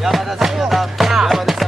One moment. Get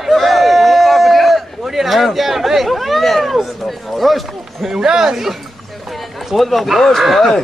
Prost. Hey.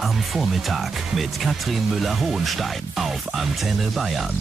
Am Vormittag mit Katrin Müller-Hohenstein auf Antenne Bayern.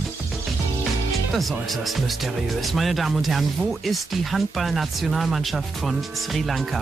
Das ist äußerst mysteriös. Meine Damen und Herren, wo ist die Handballnationalmannschaft von Sri Lanka?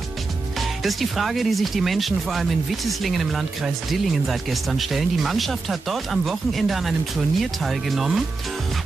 Das ist die Frage, die sich die Menschen vor allem in Wittislingen im Landkreis Dillingen seit gestern stellen. Die Mannschaft hat dort am Wochenende an einem Turnier teilgenommen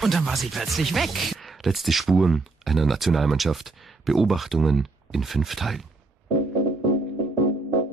und dann war sie plötzlich weg. Letzte Spuren einer Nationalmannschaft. Beobachtungen in fünf Teilen.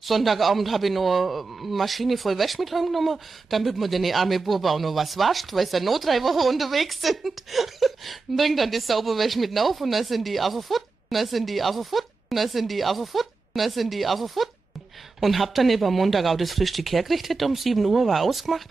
Sonntagabend habe ich noch eine Maschine voll Wäsche mit heimgenommen, damit wir den armen Buben auch noch was wascht, weil sie noch drei Wochen unterwegs sind. und bring dann die saubere Wäsche mit auf und dann sind die der Foot, dann sind die der Foot, dann sind die der Foot, dann sind die der Foot. Und hab dann eben am Montag auch das Frühstück hergerichtet, um 7 Uhr war ausgemacht.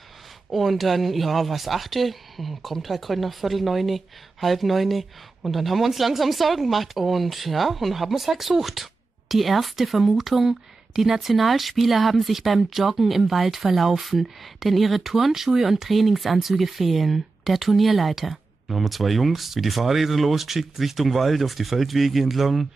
Und dann, ja, was achte, kommt halt heute nach Viertel neune, halb neune. Und dann haben wir uns langsam Sorgen gemacht. Und ja, und haben uns halt gesucht. Die erste Vermutung, die Nationalspieler haben sich beim Joggen im Wald verlaufen, denn ihre Turnschuhe und Trainingsanzüge fehlen. Der Turnierleiter. Dann haben wir zwei Jungs mit die Fahrräder losgeschickt Richtung Wald auf die Feldwege entlang.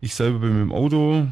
Ich selber bin mit dem Auto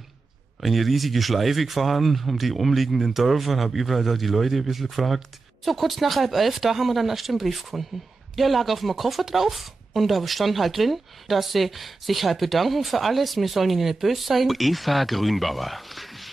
eine riesige Schleife gefahren um die umliegenden Dörfer, habe überall da die Leute ein bisschen gefragt. So kurz nach halb elf, da haben wir dann erst den Brief gefunden. Der lag auf meinem Koffer drauf und da stand halt drin, dass sie sich halt bedanken für alles, wir sollen ihnen nicht böse sein. Eva Grünbauer.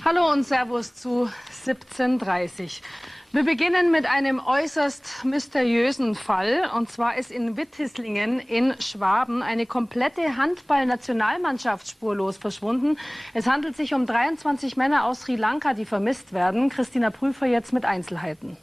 Hallo und Servus zu 1730. Wir beginnen mit einem äußerst mysteriösen Fall. Und zwar ist in Wittislingen in Schwaben eine komplette Handball-Nationalmannschaft spurlos verschwunden. Es handelt sich um 23 Männer aus Sri Lanka, die vermisst werden. Christina Prüfer jetzt mit Einzelheiten.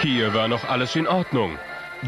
Hier war noch alles in Ordnung.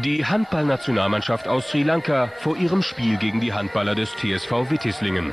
Die Handballnationalmannschaft aus Sri Lanka vor ihrem Spiel gegen die Handballer des TSV Wittislingen.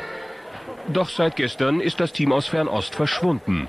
Doch seit gestern ist das Team aus Fernost verschwunden.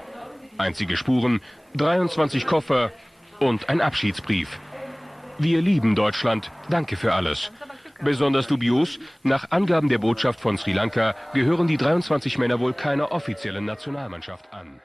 Einzige Spuren, 23 Koffer und ein Abschiedsbrief. Wir lieben Deutschland, danke für alles. Besonders dubios, nach Angaben der Botschaft von Sri Lanka gehören die 23 Männer wohl keiner offiziellen Nationalmannschaft an.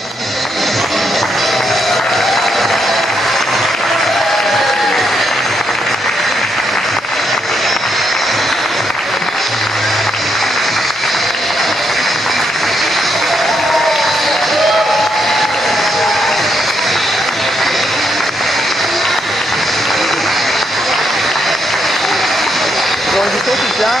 ja.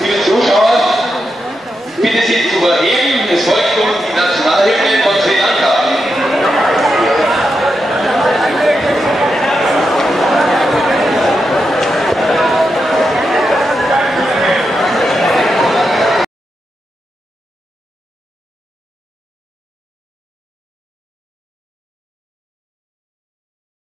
Liebe Zuschauer, bitte Sie zu erheben.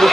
Thank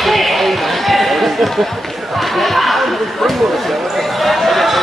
you.